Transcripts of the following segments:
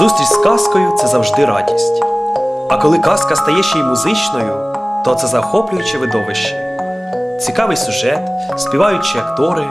Зустріч з казкою це завжди радість. А коли казка стає ще й музичною, то це захоплююче видовище. Цікавий сюжет, співаючі актори,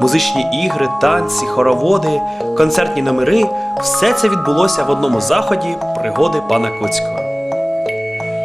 музичні ігри, танці, хороводи, концертні номери все це відбулося в одному заході пригоди пана Коцького.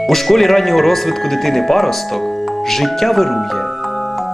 У школі раннього розвитку дитини паросток життя вирує.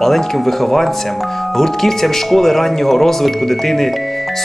Маленьким вихованцям, гуртківцям школи раннього розвитку дитини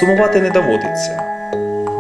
сумувати не доводиться,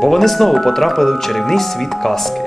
бо вони знову потрапили у чарівний світ казки.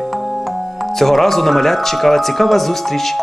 Цього разу на малят чекала цікава зустріч,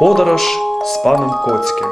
подорож з паном Коцьким.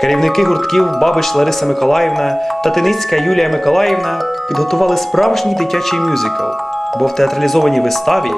Керівники гуртків Бабич Лариса Миколаївна та Тиницька Юлія Миколаївна підготували справжній дитячий мюзикл, бо в театралізованій виставі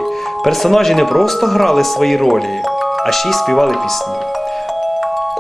персонажі не просто грали свої ролі, а ще й співали пісні.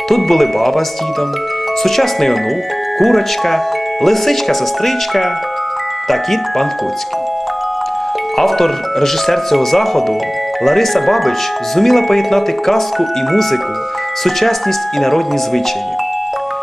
Тут були баба з дідом, сучасний онук, курочка, лисичка-сестричка та кіт пан Коцький. Автор, режисер цього заходу Лариса Бабич зуміла поєднати казку і музику, сучасність і народні звичаї.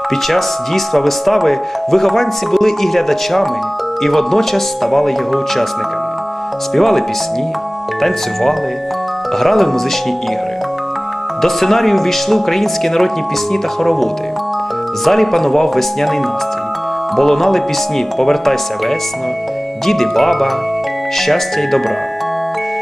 Під час дійства вистави вихованці були і глядачами, і водночас ставали його учасниками, співали пісні, танцювали, грали в музичні ігри. До сценарію ввійшли українські народні пісні та хороводи. В залі панував весняний настрій, бо лунали пісні Повертайся весно, Діди баба, щастя й добра.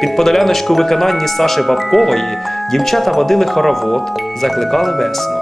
Під подоляночку виконанні Саши Бабкової дівчата водили хоровод, закликали весну.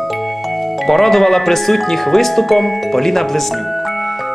Порадувала присутніх виступом Поліна Близнюк.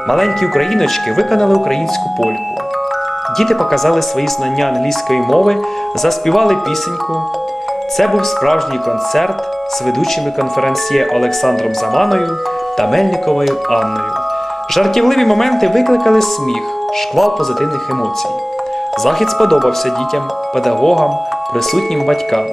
Маленькі україночки виконали українську польку. Діти показали свої знання англійської мови, заспівали пісеньку. Це був справжній концерт з ведучими конференціє Олександром Заманою та Мельниковою Анною. Жартівливі моменти викликали сміх, шквал позитивних емоцій. Захід сподобався дітям, педагогам, присутнім батькам.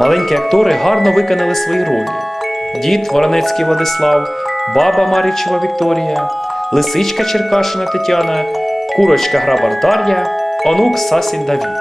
Маленькі актори гарно виконали свої ролі. Дід Воронецький Владислав, баба Марічева Вікторія, лисичка Черкашина Тетяна, курочка Грабар Дар'я, онук Сасін Давід.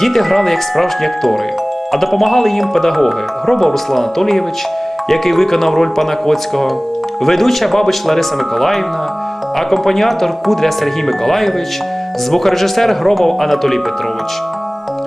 Діти грали як справжні актори, а допомагали їм педагоги Гробов Руслан Анатолійович, який виконав роль пана Коцького, ведуча бабич Лариса Миколаївна, акомпаніатор Кудря Сергій Миколайович, звукорежисер Гробов Анатолій Петрович.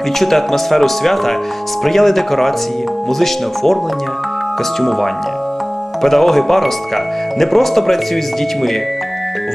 Відчути атмосферу свята сприяли декорації, музичне оформлення, костюмування. Педагоги паростка не просто працюють з дітьми,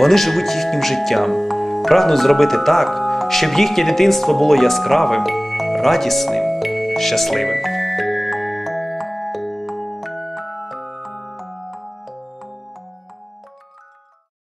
вони живуть їхнім життям, прагнуть зробити так, щоб їхнє дитинство було яскравим, радісним, щасливим.